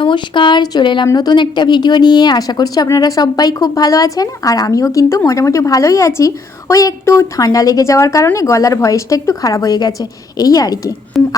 নমস্কার, চলে এলাম নতুন একটা ভিডিও নিয়ে। আশা করছি আপনারা সবাই খুব ভালো আছেন আর আমিও কিন্তু মোটামুটি ভালোই আছি। ওই একটু ঠান্ডা লেগে যাওয়ার কারণে গলার ভয়েসটা একটু খারাপ হয়ে গেছে। এই আর কি।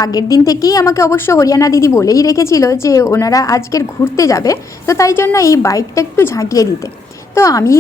আগের দিন থেকেই আমাকে অবশ্য হরিয়ানা দিদি বলেই রেখেছিল যে ওনারা আজকের ঘুরতে যাবে, তো তাই জন্য এই বাইকটা একটু ঝাঁটিয়ে দিতে। তো আমি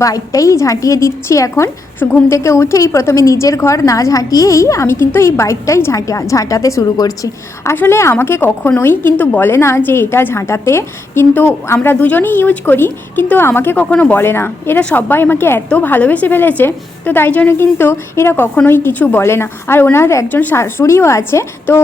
বাইকটাই ঝাঁটিয়ে দিচ্ছি এখন। ঘুম থেকে উঠেই প্রথমে নিজের ঘর না ঝাঁটিয়েই আমি কিন্তু এই বাইকটাই ঝাঁটা, ঝাঁটাতে শুরু করছি। আসলে আমাকে কখনোই কিন্তু বলে না যে এটা ঝাঁটাতে, কিন্তু আমরা দুজনেই ইউজ করি, কিন্তু আমাকে কখনো বলে না। এরা সবাই আমাকে এত ভালোবেসে ফেলেছে, তো তাই জন্য কিন্তু এরা কখনোই কিছু বলে না। আর ওনার একজন শাশুড়িও আছে, তো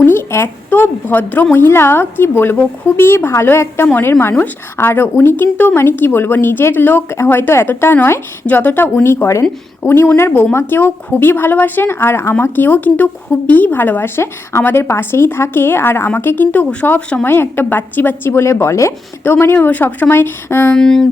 উনি এত ভদ্র মহিলা, কি বলব, খুবই ভালো একটা মনের মানুষ। আর উনি কিন্তু মানে কি বলব, নিজের লোক হয়তো এতটা নয়, যতটা উনি করেন। উনি ওনার বৌমাকেও খুবই ভালোবাসেন আর আমাকেও কিন্তু খুবই ভালোবাসে। আমাদের পাশেই থাকে আর আমাকে কিন্তু সব সময় একটা বাচ্চি বাচ্চি বলে বলে। তো মানে সব সময়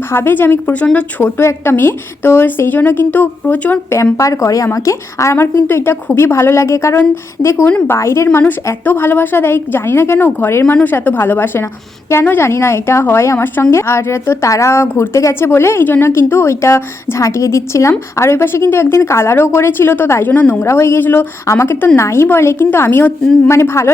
ভাবে যে আমি প্রচণ্ড ছোট একটা মেয়ে। তো সেই জন্য কিন্তু প্রচুর প্যাম্পার করে আমাকে। আর আমার কিন্তু এটা খুবই ভালো লাগে। কারণ দেখুন, বাইরের মানুষ এত ভালোবাসা দেয়, জানি না কেন ঘরের মানুষ এত ভালোবাসে না। কেন জানি না, এটা হয় আমার সঙ্গে। আর তো তারা ঘুরতে গেছে বলে, এই জন্য কিন্তু ওইটা ঝাঁটিয়ে দিচ্ছিলাম। আর ওই পাশে কিন্তু একদিন কালারও করেছিল তো তাই জন্য নোংরা হয়ে গিয়েছিল আমাকে তো নাই বলে কিন্তু আমিও মানে ভালো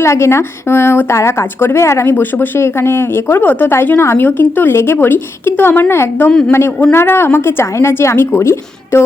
লাগে না। আহ, তারা কাজ করবে আর আমি বসে বসে এখানে এ করব তো তাই জন্য আমিও কিন্তু লেগে পড়ি। কিন্তু আমার না একদম মানে ওনারা আমাকে চায় না যে আমি করি। তো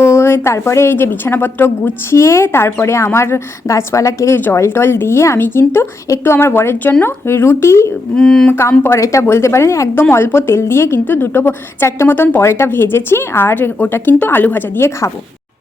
তারপরে এই যে বিছানাপত্র গুছিয়ে তারপরে আমার গাছপালাকে জল টল দিয়ে আমি কিন্তু একটু আমার বরের জন্য রুটি কাম পরেটা বলতে পারেন একদম অল্প তেল দিয়ে কিন্তু দুটো চারটে মতন পরেটা ভেজেছি আর ওটা কিন্তু আলু ভাজা দিয়ে খাব।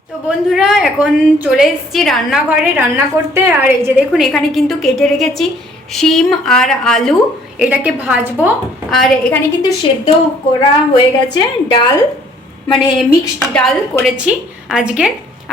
তো বন্ধুরা, এখন চলে এসেছি রান্নাঘরে রান্না করতে। আর এই যে দেখুন, এখানে কিন্তু কেটে রেখেছি শিম আর আলু। এটাকে ভাজবো। আর এখানে কিন্তু সেদ্ধ করা হয়ে গেছে ডাল। মানে মিক্সড ডাল করেছি আজকে।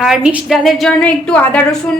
আর মিক্সড ডালের জন্য একটু আদা, রসুন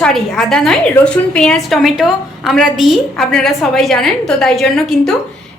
সরি আদা নয়, রসুন, পেঁয়াজ, টমেটো আমরা দিই। আপনারা সবাই জানেন। তো তাই জন্য কিন্তু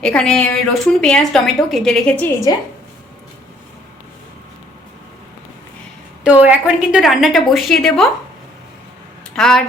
এখানে রসুন, পেঁয়াজ, টমেটো কেটে রেখেছি। এই যে তো এখন কিন্তু রান্নাটা বসিয়ে দেব। আর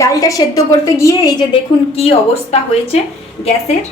ডালটা সেদ্ধ করতে গিয়ে এই যে দেখুন কি অবস্থা হয়েছে, গ্যাসের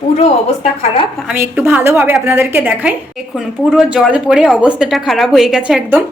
পুরো অবস্থা খারাপ। আমি একটু ভালোভাবে আপনাদেরকে দেখাই। দেখুন পুরো জল পড়ে অবস্থাটা খারাপ হয়ে গেছে একদম।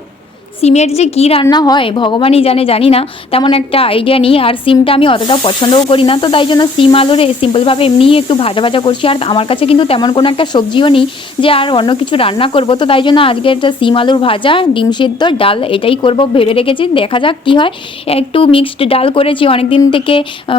সিমের যে কী রান্না হয়, ভগবানই জানে, জানি না। তেমন একটা আইডিয়া নেই। আর সিমটা আমি অতটাও পছন্দও করি না। তো তাই জন্য সিম আলুরে সিম্পলভাবে এমনিই একটু ভাজা ভাজা করছি। আর আমার কাছে কিন্তু তেমন কোনো একটা সবজিও নেই যে আর অন্য কিছু রান্না করব। তো তাই জন্য আজকে একটা সিম আলুর ভাজা, ডিম সেদ্ধ, ডাল এটাই করব ভেবে রেখেছি। দেখা যাক কী হয়। একটু মিক্সড ডাল করেছি। অনেক দিন থেকে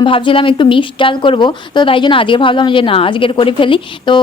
ভাবছিলাম একটু মিক্সড ডাল করব। তো তাই জন্য আজকে ভাবলাম যে না, আজকের করে ফেলি। তো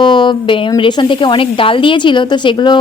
রেশন থেকে অনেক ডাল দিয়েছিল। তো সেগুলো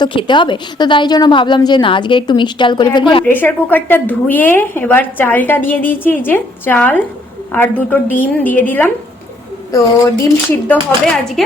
তো খেতে হবে। তো তাই জন্য ভাবলাম যে না, আজকে একটু মিক্সড ডাল করে ফেলি। প্রেশার কুকারটা ধুয়ে এবার চালটা দিয়ে দিয়েছি এই যে চাল আর দুটো ডিম দিয়ে দিলাম। তো ডিম সিদ্ধ হবে আজকে।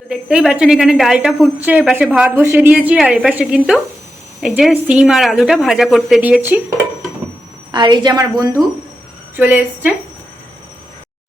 তো দেখতেই পাচ্ছেন এখানে ডালটা ফুটছে এপাশে ভাত বসিয়ে দিয়েছি আর এপাশে কিন্তু এই যে সিম আর আলুটা ভাজা করতে দিয়েছি। আর এই যে আমার বন্ধু চলে এসছে।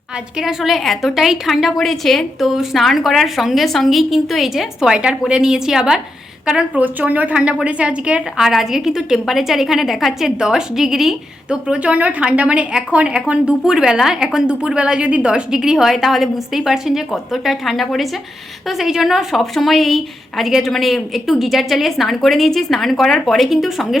আজকের আসলে এতটাই ঠান্ডা পড়েছে তো স্নান করার সঙ্গে সঙ্গেই কিন্তু এই যে সোয়েটার পরে নিয়েছি আবার। কারণ প্রচণ্ড ঠান্ডা পড়েছে আজকের, আর আজকে কিন্তু টেম্পারেচার এখানে দেখাচ্ছে দশ ডিগ্রি। তো প্রচণ্ড ঠান্ডা মানে এখন এখন দুপুরবেলা এখন দুপুরবেলা যদি দশ ডিগ্রি হয়, তাহলে বুঝতেই পারছেন যে কতটা ঠান্ডা পড়েছে। তো সেই জন্য সবসময় এই আজকে মানে একটু গিজার চালিয়ে স্নান করে নিয়েছি। স্নান করার পরে কিন্তু সঙ্গে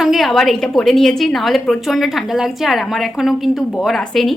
সঙ্গে আবার এইটা পরে নিয়েছি। নাহলে প্রচণ্ড ঠান্ডা লাগছে, আর আমার এখনও কিন্তু বর আসেনি।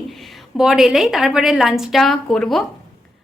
বর এলেই তারপরে লাঞ্চটা করব।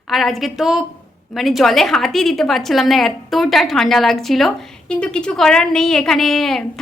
আর আজকে তো মানে জলে হাতই দিতে পারছিলাম না, এতটা ঠান্ডা লাগছিল। কিন্তু কিছু করার নেই, এখানে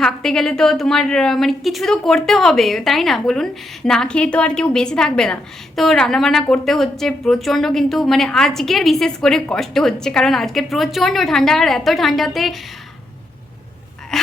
থাকতে গেলে তো তোমার মানে কিছু তো করতে হবে, তাই না? বলুন, না খেয়ে তো আর কেউ বেঁচে থাকবে না। তো রান্নাবান্না করতে হচ্ছে, প্রচণ্ড কিন্তু মানে আজকের বিশেষ করে কষ্ট হচ্ছে, কারণ আজকে প্রচণ্ড ঠান্ডা, আর এত ঠান্ডাতে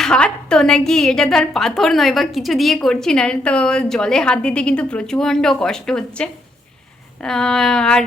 হাত তো নাকি, এটা তো আর পাথর নয় বা কিছু দিয়ে করছি না, তো জলে হাত দিতে কিন্তু প্রচণ্ড কষ্ট হচ্ছে। আর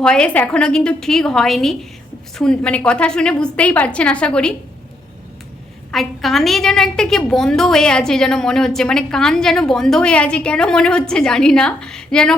ভয়েস এখনও কিন্তু ঠিক হয়নি। শুন মানে কথা শুনে বুঝতেই পারছেন, আশা করি। আর কানে যেন একটা কি বন্ধ হয়ে আছে যেন মনে হচ্ছে মানে কান যেন বন্ধ হয়ে আছে, কেন মনে হচ্ছে জানি না। যেন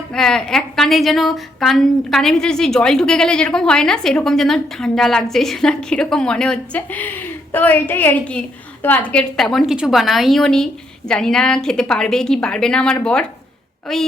এক কানে যেন কান, কানের ভিতরে সেই জল ঢুকে গেলে যেরকম হয় না, সেরকম যেন ঠান্ডা লাগছে না কীরকম মনে হচ্ছে। তো এটাই আর কি। তো আজকের তেমন কিছু বানাইও নি। জানি না খেতে পারবে কি পারবে না আমার বর। ওই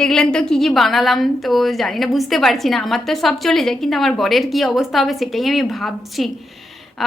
দেখলেন তো কি কি বানালাম তো জানি না, বুঝতে পারছি না। আমার তো সব চলে যায়, কিন্তু আমার বরের কি অবস্থা হবে সেটাই আমি ভাবছি।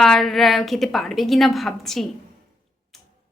আর খেতে পারবে কি না ভাবছি।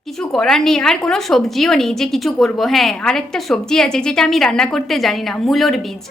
কিছু করার নেই, আর কোনো সবজিও নেই যে কিছু করব। হ্যাঁ আর একটা সবজি আছে যেটা আমি রান্না করতে জানি না, মূলোর বীজ।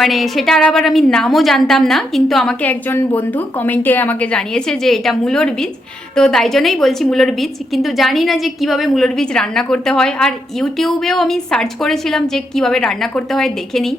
মানে সেটা আর আবার আমি নামও জানতাম না, কিন্তু আমাকে একজন বন্ধু কমেন্টে আমাকে জানিয়েছে যে এটা মূলোর বীজ। তো তাই জন্যই বলছি মূলোর বীজ, কিন্তু জানি না যে কীভাবে মূলোর বীজ রান্না করতে হয়। আর ইউটিউবেও আমি সার্চ করেছিলাম যে কীভাবে রান্না করতে হয়, দেখে নিই।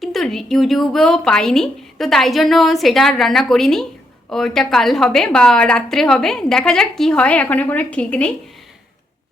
কিন্তু ইউটিউবেও পাইনি, তো তাই জন্য সেটা আর রান্না করিনি। ওটা কাল হবে বা রাত্রে হবে, দেখা যাক কি হয় এখনও কোনো ঠিক নেই।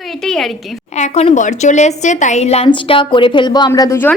তো এটাই আর কি। এখন বর চলে এসছে, তাই লাঞ্চটা করে ফেলব আমরা দুজন।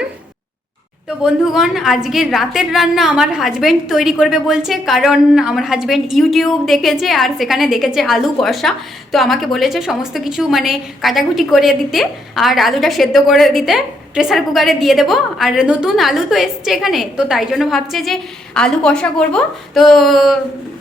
তো বন্ধুগণ আজকে রাতের রান্না আমার হাজব্যান্ড তৈরি করবে বলছে, কারণ আমার হাজব্যান্ড ইউটিউব দেখেছে আর সেখানে দেখেছে আলু কষা। তো আমাকে বলেছে সমস্ত কিছু মানে কাটাকুটি করে দিতে আর আলুটা সেদ্ধ করে দিতে প্রেসার কুকারে দিয়ে দেবো। আর নতুন আলু তো এসছে এখানে, তো তাই জন্য ভাবছে যে আলু কষা করব। তো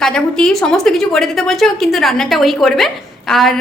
কাটাকুটি সমস্ত কিছু করে দিতে বলছে, কিন্তু রান্নাটা ওই করবে। আর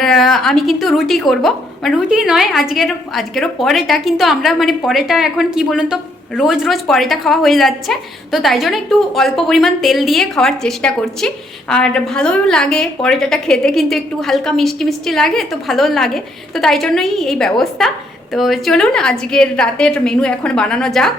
আমি কিন্তু রুটি করব। রুটি নয়, আজকের, আজকেরও পরেটা, কিন্তু আমরা মানে পরেটা এখন কি বলুন তো, রোজ রোজ পরেটা খাওয়া হয়ে যাচ্ছে। তো তাই জন্য একটু অল্প পরিমাণ তেল দিয়ে খাওয়ার চেষ্টা করছি। আর ভালোও লাগে পরেটাটা খেতে, কিন্তু একটু হালকা মিষ্টি মিষ্টি লাগে, তো ভালো লাগে। তো তাই জন্যই এই ব্যবস্থা। তো চলুন, আজকের রাতের মেনু এখন বানানো যাক।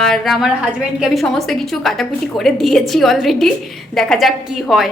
আর আমার হাজব্যান্ডকে আমি সমস্ত কিছু কাটাকুটি করে দিয়েছি অলরেডি দেখা যাক কি হয়।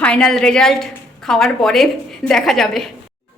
ফাইনাল রেজাল্ট খাওয়ার পরে দেখা যাবে।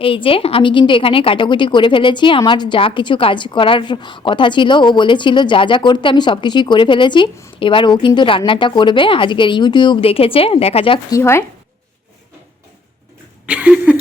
এই যে আমি কিন্তু এখানে কাটাকুটি করে ফেলেছি। আমার যা কিছু কাজ করার কথা ছিল ও বলেছিল যা যা করতে আমি সব কিছুই করে ফেলেছি। এবার ও কিন্তু রান্নাটা করবে। আজকের ইউটিউব দেখেছে দেখা যাক কি হয়।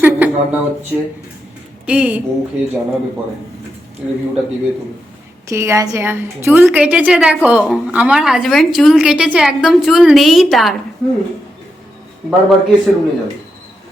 কেমন রান্না হচ্ছে কি? বউ জানাবে পরে। রিভিউটা দিবে তুমি। ঠিক আছে। চুল কেটেছে দেখো। আমার হাজব্যান্ড চুল কেটেছে একদম চুল নেই তার। হুম। বারবার কে সেলুনে যাবে।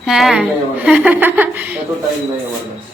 হ্যাঁ। Time নাই আমার কাছে। এত টাইম নাই আমার কাছে।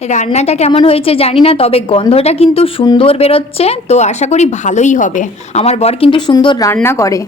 রান্নাটা কেমন হয়েছে জানি না তবে গন্ধটা কিন্তু সুন্দর বেরোচ্ছে তো আশা করি ভালোই হবে। আমার বর কিন্তু সুন্দর রান্না করে।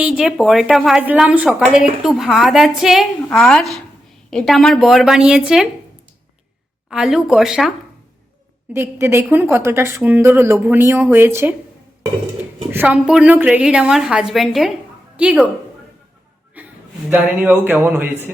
এই যে পরোটা ভাজলাম সকালের একটু ভাত আছে আর এটা আমার বর বানিয়েছে আলু কষা। দেখতে দেখুন কতটা সুন্দর ও লোভনীয় হয়েছে। সম্পূর্ণ ক্রেডিট আমার হাজব্যান্ডের কি গো? জানিনি বাবু কেমন হয়েছে?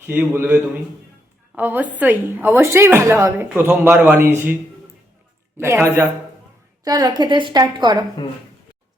খেয়ে বলবে তুমি? অবশ্যই অবশ্যই ভালো হবে। প্রথমবার বানিয়েছি। দেখা যাক। চলো খেতে স্টার্ট করো।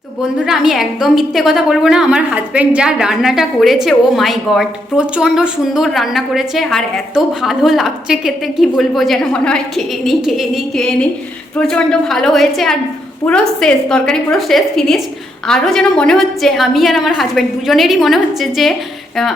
তো বন্ধুরা আমি একদম মিথ্যে কথা বলব না। আমার হাজব্যান্ড যা রান্নাটা করেছে ও মাই গড প্রচণ্ড সুন্দর রান্না করেছে আর এত ভালো লাগছে খেতে কি বলব যেন মনে হয় খেয়ে নি খেয়ে নি খেয়ে নি। প্রচণ্ড ভালো হয়েছে আর পুরো শেষ, তরকারি পুরো শেষ ফিনিশড আরও যেন মনে হচ্ছে, আমি আর আমার হাজব্যান্ড দুজনেরই মনে হচ্ছে যে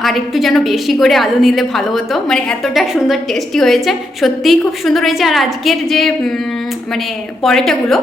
আর একটু যেন বেশি করে আলু নিলে ভালো হতো। মানে এতটা সুন্দর টেস্টি হয়েছে। সত্যিই খুব সুন্দর হয়েছে। আর আজকের যে মানে পরেটাগুলো,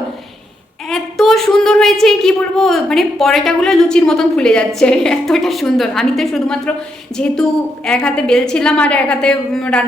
এত সুন্দর হয়েছে, কি বলব? মানে পরোটাগুলো লুচির মতন ফুলে যাচ্ছে, এতটা সুন্দর। আমি তো শুধুমাত্র যেহেতু এক হাতে বেলছিলাম আর এক হাতে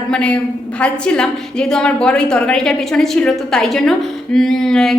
মানে ভাজছিলাম, যেহেতু আমার বড় ওই তরকারিটার পেছনে ছিল, তো তাই জন্য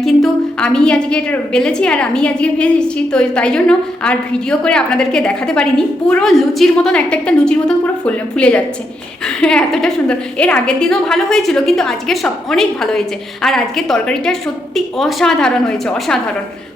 কিন্তু আমি আজকে এটা বেলেছি আর আমি আজকে ভেজেছি, তো তাই জন্য আর ভিডিও করে আপনাদেরকে দেখাতে পারিনি। পুরো লুচির মতন, একটা একটা লুচির মতন পুরো ফুলে ফুলে যাচ্ছে। এতটা সুন্দর। এর আগের দিনও ভালো হয়েছিল, কিন্তু আজকে সব অনেক ভালো হয়েছে। আর আজকে তরকারিটা সত্যি অসাধারণ হয়েছে, অসাধারণ।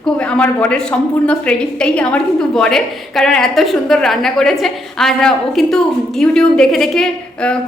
খুব আমার বরের সম্পূর্ণ ক্রেডিটটাই আমার কিন্তু বরের, কারণ এত সুন্দর রান্না করেছে। আর ও কিন্তু ইউটিউব দেখে দেখে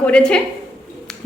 করেছে।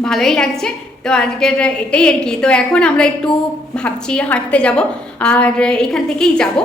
ভালোই লাগছে। তো আজকের এটাই আর কি। তো এখন আমরা একটু ভাবছি হাঁটতে যাব, আর এখান থেকেই যাব।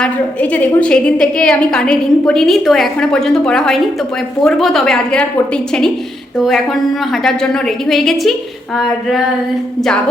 আর এই যে দেখুন, সেই দিন থেকে আমি কানে রিং পরিনি, তো এখনও পর্যন্ত পড়া হয়নি। তো পরবো তবে আজকের আর পড়তে ইচ্ছে নেই। তো এখন হাঁটার জন্য রেডি হয়ে গেছি, আর যাব।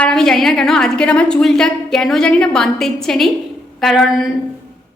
আর আমি জানি না কেন, আজকের আমার চুলটা কেন জানি না বাঁধতে ইচ্ছে নেই, কারণ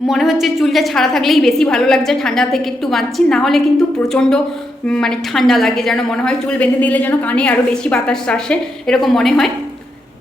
মনে হচ্ছে চুলটা ছাড়া থাকলেই বেশি ভালো লাগছে, ঠান্ডা থেকে একটু বাঁচছি, না হলে কিন্তু প্রচণ্ড মানে ঠান্ডা লাগে, যেন মনে হয় চুল বেঁধে দিলে যেন কানে আরও বেশি বাতাস আসে, এরকম মনে হয়।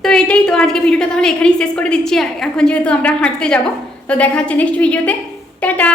তো এটাই তো আজকে ভিডিওটা, তাহলে এখানেই শেষ করে দিচ্ছি এখন যেহেতু আমরা হাঁটতে যাব, তো দেখা হচ্ছে নেক্সট ভিডিওতে টাটা!